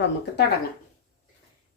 അപ്പം നമുക്ക് തുടങ്ങാം.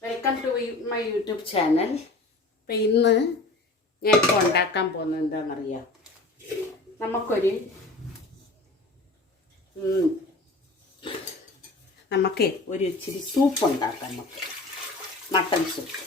Welcome to my YouTube channel അപ്പം ഇന്ന് ഞാൻ ഇപ്പോൾ ഉണ്ടാക്കാൻ പോകുന്നത് എന്താണെന്നറിയാം? നമുക്കൊരു നമുക്ക് ഒരു ഇച്ചിരി സൂപ്പ് ഉണ്ടാക്കാം നമുക്ക്. Mutton soup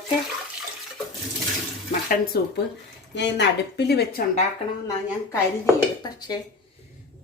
okay mutton soup ഞാൻ ഇന്ന് അടുപ്പിൽ വെച്ചുണ്ടാക്കണമെന്നാണ് ഞാൻ കരുതിയത്. പക്ഷേ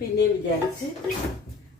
പിന്നെ വിചാരിച്ച്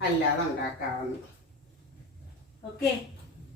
അല്ലാതെ ഉണ്ടാക്കാമെന്ന്. ഓക്കെ.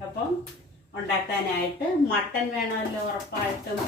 അപ്പം ഉണ്ടാക്കാനായിട്ട് മട്ടൻ വേണമല്ലോ ഉറപ്പായിട്ടും.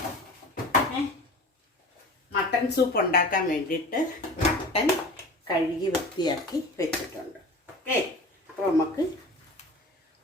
മട്ടൻ സൂപ്പ് ഉണ്ടാക്കാൻ വേണ്ടിയിട്ട് മട്ടൻ കഴുകി വൃത്തിയാക്കി വെച്ചിട്ടുണ്ട്. ഓക്കെ. അപ്പോൾ നമുക്ക്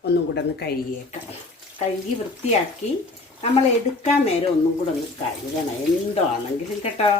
ഒന്നും കൂടെ ഒന്ന് കഴുകിയേക്കാം. കഴുകി വൃത്തിയാക്കി നമ്മൾ എടുക്കാൻ നേരം ഒന്നും കൂടെ ഒന്ന് കഴുകണം. എന്തോ ആണെങ്കിലും കേട്ടോ.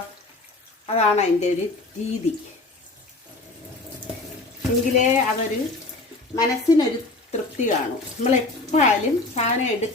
അതാണ് അതിന്റെ ഒരു രീതി. എങ്കിലേ അതൊരു മനസ്സിനൊരു തൃപ്തി കാണും. നമ്മൾ എപ്പോഴും സാധനം എടു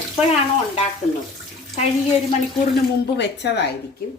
എപ്പോഴാണോ ഉണ്ടാക്കുന്നത്. കഴുകി ഒരു മണിക്കൂറിന് മുമ്പ് വെച്ചതായിരിക്കും.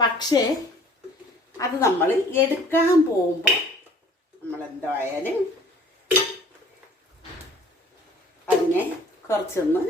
പക്ഷേ അത് നമ്മൾ എടുക്കാൻ പോകുമ്പോൾ നമ്മൾ എന്തായാലും അതിനെ കുറച്ചൊന്ന്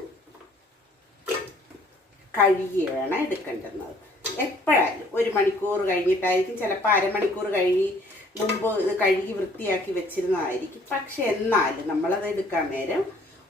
കഴുകിയാണ് എടുക്കേണ്ടുന്നത്. എപ്പോഴായാലും ഒരു മണിക്കൂർ കഴിഞ്ഞിട്ടായിരിക്കും. ചിലപ്പോൾ അരമണിക്കൂർ കഴുകി മുമ്പ് ഇത് കഴുകി വൃത്തിയാക്കി വെച്ചിരുന്നതായിരിക്കും. പക്ഷെ എന്നാലും നമ്മളത് എടുക്കാൻ നേരം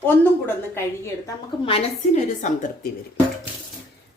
ഒന്നും കൂടെ ഒന്ന് കഴുകിയെടുത്താൽ നമുക്ക് മനസ്സിനൊരു സംതൃപ്തി വരും.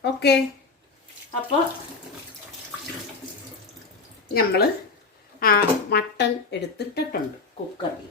ഓക്കെ? അപ്പോൾ നമ്മൾ ആ മട്ടൺ എടുത്തിട്ടിട്ടുണ്ട് കുക്കറിൽ.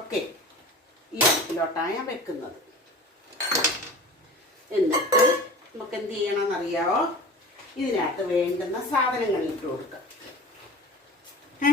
ഓക്കെ? ഈ അടുപ്പിലോട്ടാണ് ഞാൻ വെക്കുന്നത്. എന്നിട്ട് നമുക്ക് എന്ത് ചെയ്യണമെന്നറിയാവോ? ഇതിനകത്ത് വേണ്ടുന്ന സാധനങ്ങൾ ഇട്ട് കൊടുക്കുക ഏ?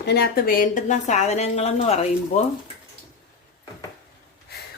ഇതിനകത്ത് വേണ്ടുന്ന സാധനങ്ങളെന്ന് പറയുമ്പോൾ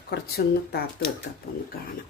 കുറച്ചൊന്ന് താത്ത് വെക്കാം അപ്പം ഒന്ന് കാണാം.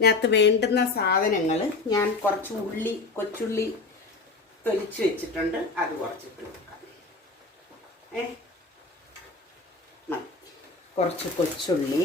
ഇതിനകത്ത് വേണ്ടുന്ന സാധനങ്ങൾ ഞാൻ കുറച്ച് ഉള്ളി കൊച്ചുള്ളി തൊലിച്ച് വെച്ചിട്ടുണ്ട്. അത് കുറച്ചിട്ട് വെക്കാം. ഏ? കുറച്ച് കൊച്ചുള്ളി.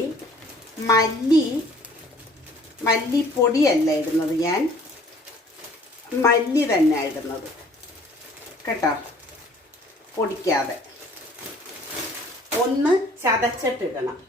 മല്ലി മല്ലിപ്പൊടിയല്ല ഇടുന്നത് ഞാൻ. മല്ലി തന്നെ ഇടുന്നത്. കേട്ടോ? പൊടിക്കാതെ. ഒന്ന് ചതച്ചിട്ടിടണം.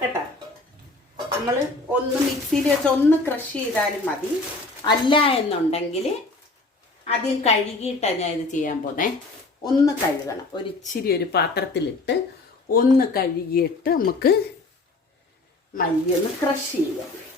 കേട്ടോ? നമ്മൾ ഒന്ന് മിക്സിയിൽ വെച്ച് ഒന്ന് ക്രഷ് ചെയ്താലും മതി. അല്ല എന്നുണ്ടെങ്കിൽ ആദ്യം കഴുകിയിട്ടാണ് ഞാൻ ഇത് ചെയ്യാൻ പോന്നെ? ഒന്ന് കഴുകണം. ഒരു ഇച്ചിരി ഒരു പാത്രത്തിലിട്ട് ഒന്ന് കഴുകിയിട്ട് നമുക്ക് മല്ലി ഒന്ന് ക്രഷ് ചെയ്യാം.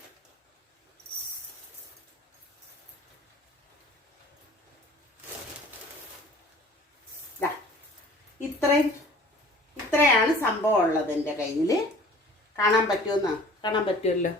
ഇത്രയും ഇത്രയാണ് സംഭവം ഉള്ളത് എന്റെ കയ്യിൽ കാണാൻ പറ്റുമെന്നാ കാണാൻ പറ്റുമല്ലോ.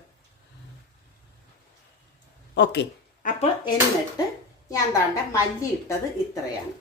ഓക്കെ. അപ്പോൾ എന്നിട്ട് ഞാൻ താണ്ട മല്ലി ഇട്ടത് ഇത്രയാണ്.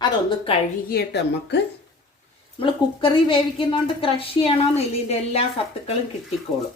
അതൊന്ന് കഴുകിയിട്ട് നമുക്ക് നമ്മൾ കുക്കറിൽ വേവിക്കുന്നതുകൊണ്ട് ക്രഷ് ചെയ്യണമെന്നില്ല ഇതിന്റെ എല്ലാ സത്തുക്കളും കിട്ടിക്കോളും.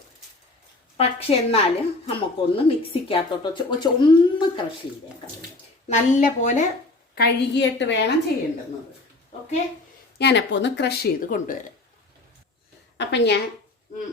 പക്ഷെ എന്നാലും നമുക്കൊന്ന് മിക്സിക്കകത്തോട്ട് ഒന്ന് ക്രഷ് ചെയ്തേക്കാം. നല്ല പോലെ കഴുകിയിട്ട് വേണം ചെയ്യേണ്ടുന്നത്. ഓക്കെ? ഞാനപ്പോൾ ഒന്ന് ക്രഷ് ചെയ്ത് കൊണ്ടുവരാം. അപ്പം ഞാൻ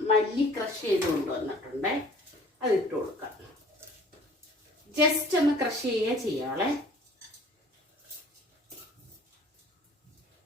മല്ലി ക്രഷ് ചെയ്ത് കൊണ്ടുവന്നിട്ടുണ്ടേ. അതിട്ട് കൊടുക്കാം. ജസ്റ്റ് ഒന്ന് ക്രഷ് ചെയ്യുക ചെയ്യാളെ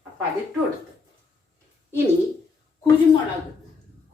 അപ്പം അതിട്ട് കൊടുത്ത്. ഇനി കുരുമുളക്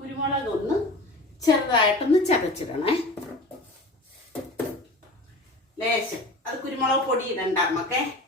കുരുമുളക് ഒന്ന് ചെറുതായിട്ടൊന്ന് ചതച്ചിടണേ. ലേശം. അത് കുരുമുളക് പൊടി ഇടണ്ട നമ്മക്കേ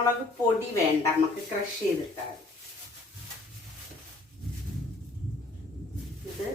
കുരുമുളക് പൊടി വേണ്ട. നമുക്ക് ക്രഷ് ചെയ്തിട്ടാൽ ഇത്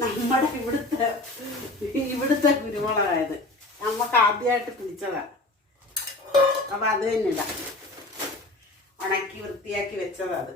നമ്മുടെ ഇവിടുത്തെ ഇവിടുത്തെ കുരുമുളകായത്. നമുക്ക് ആദ്യമായിട്ട് പിടിച്ചതാണ് അപ്പൊ അത് തന്നെ ഇടാം. ഉണക്കി വൃത്തിയാക്കി വെച്ചതാ അത്.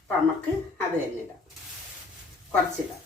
അപ്പൊ നമുക്ക് അത് തന്നെ ഇടാം. കുറച്ചിടാം.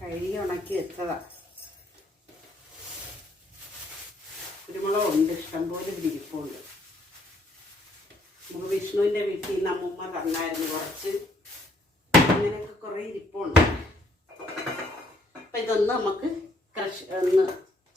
കഴുകി ഉണക്കി വെച്ചതാ. കുരുമുളകുണ്ട്. ഇഷ്ടംപോലെ ഇരിപ്പുണ്ട്. നമുക്ക് വിഷ്ണുവിന്റെ വീട്ടിൽ നിന്ന് അമ്മൂമ്മ തന്നായിരുന്നു കുറച്ച്. അങ്ങനെയൊക്കെ കുറേ ഇരിപ്പുണ്ട്. അപ്പം ഇതൊന്ന് നമുക്ക് ക്രഷ് ഒന്ന്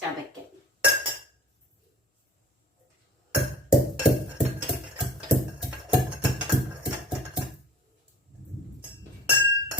ചതയ്ക്കാം.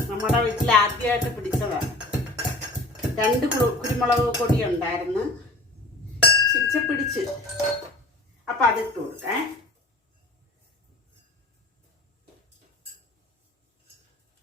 നമ്മുടെ വീട്ടിൽ ആദ്യമായിട്ട് പിടിച്ചതാണ്. രണ്ട് കുരുമുളക് പൊടി ഉണ്ടായിരുന്നു. ചിരിച്ച പിടിച്ച്. അപ്പൊ അതിട്ട് കൊടുക്കേ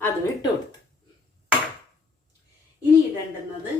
അത് ഇട്ട് കൊടുത്തു. ഇനി ഇടേണ്ടുന്നത്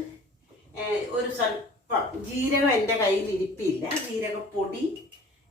ഒരു സ്വല്പം ജീരകം എന്റെ കയ്യിൽ ഇരിപ്പില്ല. ജീരകപ്പൊടി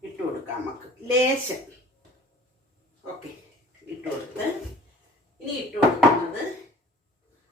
ഇട്ട് കൊടുക്കാം നമുക്ക്. ലേശം. ഓക്കെ ഇട്ട് കൊടുത്ത്. ഇനി ഇട്ട് കൊടുക്കുന്നത്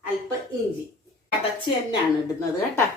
അല്പം ഇഞ്ചി. അടച്ച് തന്നെയാണ് ഇടുന്നത് കേട്ടോ.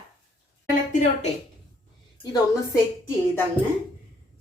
വെള്ളത്തിലോട്ടെ. ഇതൊന്ന് സെറ്റ് ചെയ്തങ്ങ്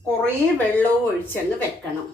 കുറേ വെള്ളവും ഒഴിച്ചങ്ങ് വെക്കണം.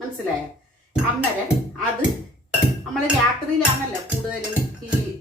മനസ്സിലായോ? അന്നേരം അത് നമ്മൾ രാത്രിയിലാണല്ലോ കൂടുതലും ഈ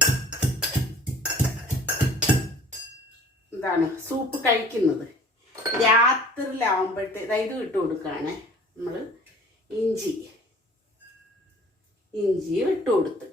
എന്താണ് സൂപ്പ് കഴിക്കുന്നത്. രാത്രിയിലാവുമ്പോഴത്തെ അതായത് ഇട്ട് കൊടുക്കുകയാണ് നമ്മൾ ഇഞ്ചി. ഇഞ്ചി ഇട്ട് കൊടുത്ത്.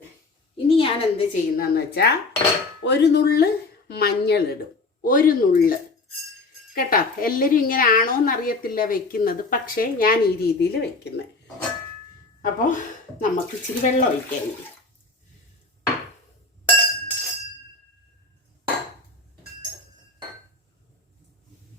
ഇനി ഞാൻ എന്ത് ചെയ്യുന്നതെന്ന് വെച്ചാൽ ഒരു നുള്ള് മഞ്ഞളിടും. ഒരു നുള്ള്. കേട്ടോ? എല്ലാവരും ഇങ്ങനെ ആണോ എന്നറിയത്തില്ല വെക്കുന്നത്. പക്ഷേ ഞാൻ ഈ രീതിയിൽ വെക്കുന്നത് അപ്പോൾ നമുക്ക് ഇച്ചിരി വെള്ളം ഒഴിക്കാൻ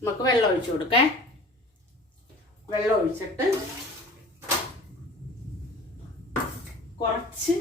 നമുക്ക് വെള്ളം ഒഴിച്ചു കൊടുക്കേ. വെള്ളം ഒഴിച്ചിട്ട് കുറച്ച്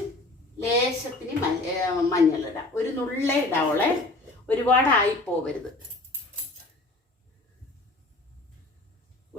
ലേശത്തിന് മഞ്ഞളിടാം. ഒരു നുള്ളേ ഇടാവളെ. ഒരുപാടായി പോവരുത്.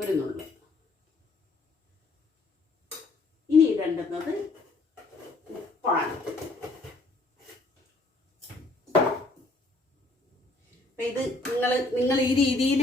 ഒരു നുള്ള് ഇനി ഇടേണ്ടുന്നത് ഉപ്പാണ്. ഇത് നിങ്ങൾ നിങ്ങൾ ഈ രീതിയിൽ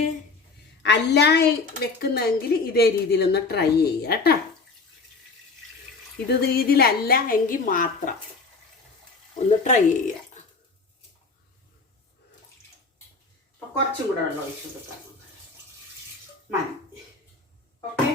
അല്ല വെക്കുന്നതെങ്കിൽ ഇതേ രീതിയിലൊന്ന് ട്രൈ ചെയ്യുക കേട്ടോ. ഇത് രീതിയിലല്ല എങ്കിൽ മാത്രം ഒന്ന് ട്രൈ ചെയ്യുക. അപ്പം കുറച്ചും കൂടെ വെള്ളം ഒഴിച്ചു കൊടുക്കാം. ഓക്കെ?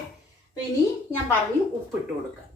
അപ്പൊ ഇനി ഞാൻ പറഞ്ഞു ഉപ്പിട്ട് കൊടുക്കാം.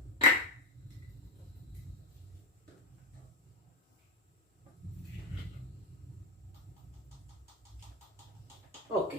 ഓക്കെ.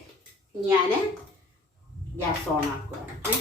ഞാൻ ഗ്യാസ് ഓൺ ആക്കുകയാണ്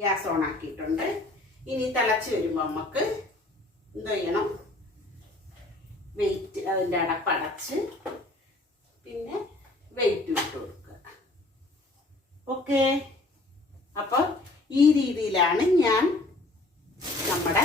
ഗ്യാസ് ഓൺ ആക്കിയിട്ടുണ്ട്. ഇനി തിളച്ച് വരുമ്പോൾ നമുക്ക് എന്ത് ചെയ്യണം? വെയിറ്റ് അതിന്റെ അടപ്പടച്ച് പിന്നെ വെയിറ്റ് ഇട്ട് കൊടുക്കുക ഓക്കെ. അപ്പോൾ ഈ രീതിയിലാണ് ഞാൻ നമ്മുടെ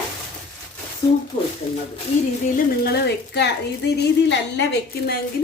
സൂപ്പ് വെക്കുന്നത്. ഈ രീതിയിൽ നിങ്ങൾ വെക്കുക ഇത് രീതിയിലല്ല വെക്കുന്നതെങ്കിൽ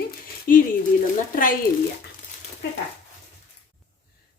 ഈ രീതിയിലൊന്ന് ട്രൈ ചെയ്യുക. കേട്ടോ?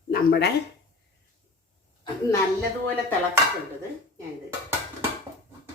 നമ്മുടെ നല്ലതുപോലെ തിളച്ചിട്ടുണ്ടത് ഞാനിത്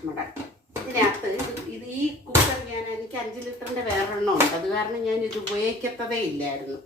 നമ്മുടെ ഇതിനകത്ത് ഇത് ഇത് ഈ കുക്കർ ഞാൻ എനിക്ക് അഞ്ച് ലിറ്ററിന്റെ വേറെണ്ണം ഉണ്ട്. അത് കാരണം ഞാൻ ഇത് ഉപയോഗിക്കത്തതേ ഇല്ലായിരുന്നു.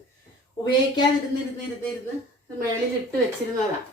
ഉപയോഗിക്കാതിരുന്നിരുന്നിരുന്നിരുന്ന് ഇത് മേളിൽ ഇട്ട് വെച്ചിരുന്നതാണ്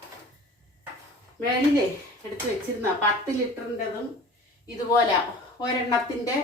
മേളിലേ എടുത്ത് വെച്ചിരുന്ന പത്ത് ലിറ്ററിന്റെതും ഇതുപോലെ ഒരെണ്ണത്തിന്റെ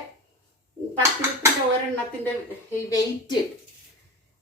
പത്ത് ലിറ്ററിന്റെ ഒരെണ്ണത്തിന്റെ വെയിറ്റ്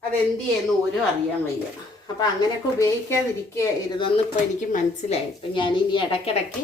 അതെന്ത് ചെയ്യുന്നു ഓരോ അറിയാൻ വയ്യ. അപ്പം അങ്ങനെയൊക്കെ ഉപയോഗിക്കാതിരിക്കുക ഇരുന്നെന്ന് ഇപ്പോൾ എനിക്ക് മനസ്സിലായി. ഇപ്പം ഞാൻ ഇനി ഇടയ്ക്കിടയ്ക്ക്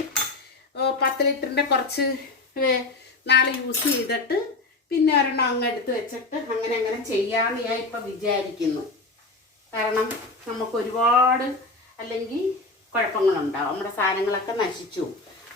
പത്ത് ലിറ്ററിന്റെ കുറച്ച് നാളെ യൂസ് ചെയ്തിട്ട് പിന്നെ ഒരെണ്ണം അങ്ങ് എടുത്ത് വെച്ചിട്ട് അങ്ങനെ അങ്ങനെ ചെയ്യാമെന്ന് ഞാൻ ഇപ്പം വിചാരിക്കുന്നു. കാരണം നമുക്ക് ഒരുപാട് അല്ലെങ്കിൽ കുഴപ്പങ്ങളുണ്ടാവും. നമ്മുടെ സാധനങ്ങളൊക്കെ നശിച്ചു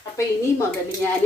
അപ്പോൾ അപ്പം ഇനി മുതൽ ഞാൻ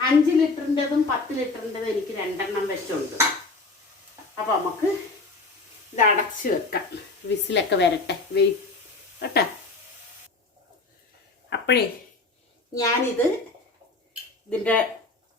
അഞ്ച് ലിറ്ററിന്റെതും പത്ത് ലിറ്ററിന്റെതും എനിക്ക് രണ്ടെണ്ണം വെച്ചുണ്ട് അപ്പോൾ നമുക്ക് ഇത് അടച്ച് വെക്കാം. വിസിലൊക്കെ വരട്ടെ. വെയിറ്റ് കേട്ടോ? അപ്പോഴേ ഞാനിത് ഇതിന്റെ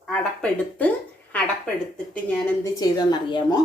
അടപ്പെടുത്ത് അടപ്പെടുത്തിട്ട് ഞാൻ എന്ത് ചെയ്തെന്നറിയാമോ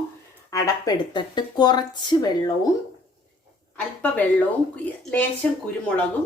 അടപ്പെടുത്തിട്ട് കുറച്ച് വെള്ളവും അല്പ വെള്ളവും ലേശം കുരുമുളകും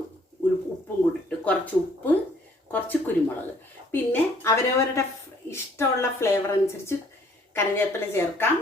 ഉപ്പും കൂട്ടിട്ട് കുറച്ച് ഉപ്പ് കുറച്ച് കുരുമുളക്. പിന്നെ അവരവരുടെ ഇഷ്ടമുള്ള ഫ്ലേവർ അനുസരിച്ച് കറിവേപ്പില ചേർക്കാം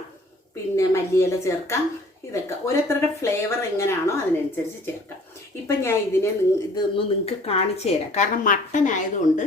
പിന്നെ മല്ലിയില ചേർക്കാം ഇതൊക്കെ. ഓരോരുത്തരുടെ ഫ്ലേവർ എങ്ങനെയാണോ അതിനനുസരിച്ച് ചേർക്കാം. ഇപ്പം ഞാൻ ഇതിനെ ഇതൊന്ന് നിങ്ങൾക്ക് കാണിച്ചു തരാം. കാരണം മട്ടൻ ആയതുകൊണ്ട്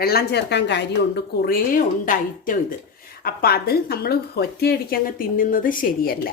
വെള്ളം ചേർക്കാൻ കാര്യമുണ്ട്. കുറേ ഉണ്ട് ഐറ്റം ഇത്. അപ്പം അത് നമ്മൾ ഒറ്റയടിക്ക് അങ്ങ് തിന്നുന്നത് ശരിയല്ല.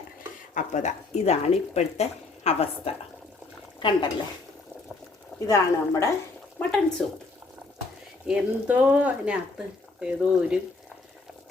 അപ്പോൾ ഇതാ ഇതാണ് ഇപ്പോഴത്തെ അവസ്ഥ. കണ്ടല്ലേ? ഇതാണ് നമ്മുടെ മട്ടൺ സൂപ്പ്. എന്തോ അതിനകത്ത് ഏതോ ഒരു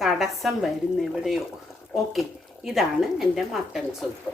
തടസ്സം വരുന്ന എവിടെയോ. ഓക്കെ ഇതാണ് എന്റെ മട്ടൺ സൂപ്പ്.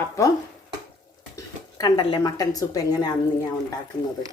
അപ്പം കണ്ടല്ലേ മട്ടൺ സൂപ്പ് എങ്ങനെയാണെന്ന് ഞാൻ ഉണ്ടാക്കുന്നത്?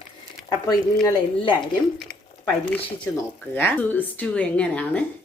അപ്പോൾ നിങ്ങളെല്ലാവരും പരീക്ഷിച്ച് നോക്കുക. സ്റ്റൂ എങ്ങനെയാണ്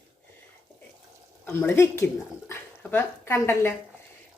നമ്മൾ വെക്കുന്നതെന്ന്. അപ്പോൾ കണ്ടല്ലോ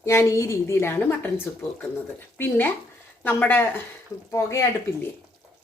ഞാൻ ഈ രീതിയിലാണ് മട്ടൻ സൂപ്പ് വെക്കുന്നത്. പിന്നെ നമ്മുടെ പുകയടുപ്പില്ലേ?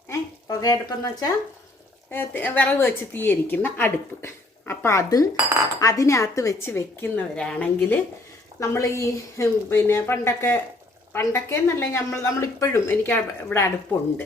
ഏ പുകയടുപ്പെന്ന് വെച്ചാൽ വിറക് വെച്ച് തീയരിക്കുന്ന അടുപ്പ്. അപ്പോൾ അത് അതിനകത്ത് വെച്ച് വെക്കുന്നവരാണെങ്കിൽ നമ്മൾ ഈ പിന്നെ പണ്ടൊക്കെ പണ്ടൊക്കെ എന്നല്ല നമ്മൾ നമ്മളിപ്പോഴും എനിക്ക് ഇവിടെ അടുപ്പുണ്ട്.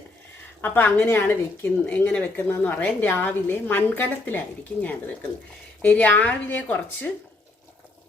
അപ്പോൾ അങ്ങനെയാണ് വെക്കുന്ന എങ്ങനെ വെക്കുന്നതെന്ന് പറയാൻ രാവിലെ മൺകലത്തിലായിരിക്കും ഞാനത് വെക്കുന്നത്. രാവിലെ കുറച്ച്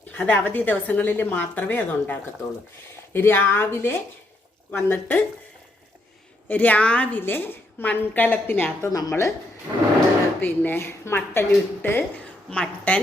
അത് അവധി ദിവസങ്ങളിൽ മാത്രമേ അത് ഉണ്ടാക്കത്തുള്ളൂ. രാവിലെ വന്നിട്ട് രാവിലെ മൺകലത്തിനകത്ത് നമ്മൾ പിന്നെ മട്ടൻ ഇട്ട് മട്ടൻ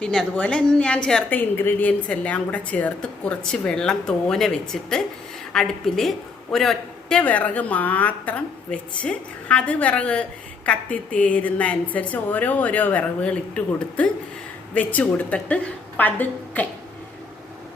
പിന്നെ അതുപോലെ ഞാൻ ചേർത്ത ഇൻഗ്രീഡിയൻസ് എല്ലാം കൂടെ ചേർത്ത് കുറച്ച് വെള്ളം തോനെ വെച്ചിട്ട് അടുപ്പിൽ ഒരൊറ്റ വിറക് മാത്രം വെച്ച് അത് വിറക് കത്തിത്തീരുന്ന അനുസരിച്ച് ഓരോ ഓരോ വിറവുകൾ ഇട്ട് കൊടുത്ത് വെച്ച് കൊടുത്തിട്ട് പതുക്കെ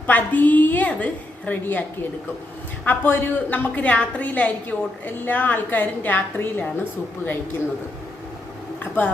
പതിയെ അത് റെഡിയാക്കി എടുക്കും. അപ്പോൾ ഒരു നമുക്ക് രാത്രിയിലായിരിക്കും എല്ലാ ആൾക്കാരും രാത്രിയിലാണ് സൂപ്പ് കഴിക്കുന്നത്. അപ്പോൾ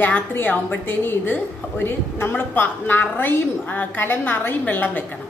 രാത്രി ആകുമ്പോഴത്തേനും ഇത് ഒരു നമ്മൾ പ നിറയും കലം നിറയും വെള്ളം വെക്കണം.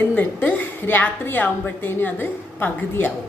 എന്നിട്ട് രാത്രി ആകുമ്പോഴത്തേനും അത് പകുതിയാവും.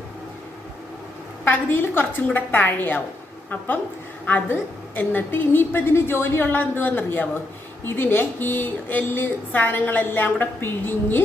പകുതിയിൽ കുറച്ചും കൂടെ താഴെയാവും. അപ്പം അത് എന്നിട്ട് ഇനിയിപ്പോൾ ഇതിന് ജോലിയുള്ള എന്തുവെന്നറിയാവോ? ഇതിനെ ഈ എല്ല് സാധനങ്ങളെല്ലാം കൂടെ പിഴിഞ്ഞ്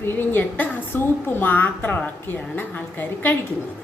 പിഴിഞ്ഞിട്ട് സൂപ്പ് മാത്രമാക്കിയാണ് ആൾക്കാർ കഴിക്കുന്നത്.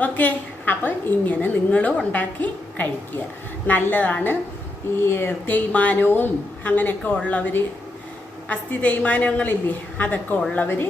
ഓക്കെ? അപ്പോൾ ഇങ്ങനെ നിങ്ങളും ഉണ്ടാക്കി കഴിക്കുക. നല്ലതാണ് ഈ തേയ്മാനവും അങ്ങനെയൊക്കെ ഉള്ളവർ അസ്ഥി തേയ്മാനങ്ങളില്ലേ അതൊക്കെ ഉള്ളവർ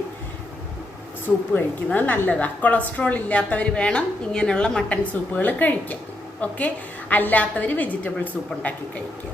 സൂപ്പ് കഴിക്കുന്നത് നല്ലതാണ് കൊളസ്ട്രോൾ ഇല്ലാത്തവർ വേണം ഇങ്ങനെയുള്ള മട്ടൺ സൂപ്പുകൾ കഴിക്കാൻ. ഓക്കെ? അല്ലാത്തവർ വെജിറ്റബിൾ സൂപ്പ് ഉണ്ടാക്കി കഴിക്കുക.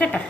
കേട്ടോ?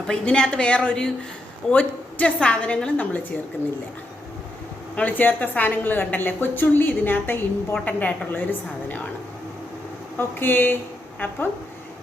അപ്പോൾ ഇതിനകത്ത് വേറൊരു ഒറ്റ സാധനങ്ങളും നമ്മൾ ചേർക്കുന്നില്ല. നമ്മൾ ചേർത്ത സാധനങ്ങൾ കണ്ടല്ലേ? കൊച്ചുള്ളി ഇതിനകത്ത് ഇമ്പോർട്ടന്റ് ആയിട്ടുള്ള ഒരു സാധനമാണ്. ഓക്കെ? അപ്പം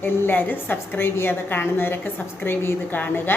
എല്ലാവരും സബ്സ്ക്രൈബ് ചെയ്യാതെ കാണുന്നവരൊക്കെ സബ്സ്ക്രൈബ് ചെയ്ത് കാണുക.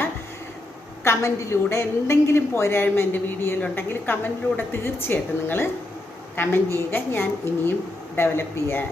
കമന്റിലൂടെ എന്തെങ്കിലും പോരായ്മ എന്റെ വീഡിയോയിലുണ്ടെങ്കിൽ കമന്റിലൂടെ തീർച്ചയായിട്ടും നിങ്ങൾ കമന്റ് ചെയ്യുക. ഞാൻ ഇനിയും ഡെവലപ്പ് ചെയ്യാൻ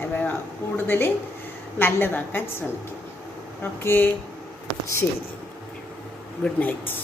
കൂടുതൽ നല്ലതാക്കാൻ ശ്രമിക്കും. ഓക്കെ? ശരി. Good night.